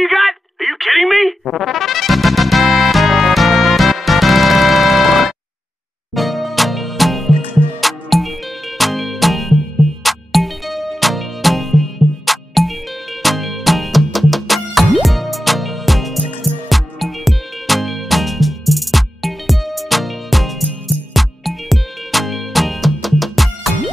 you got? Are you kidding me?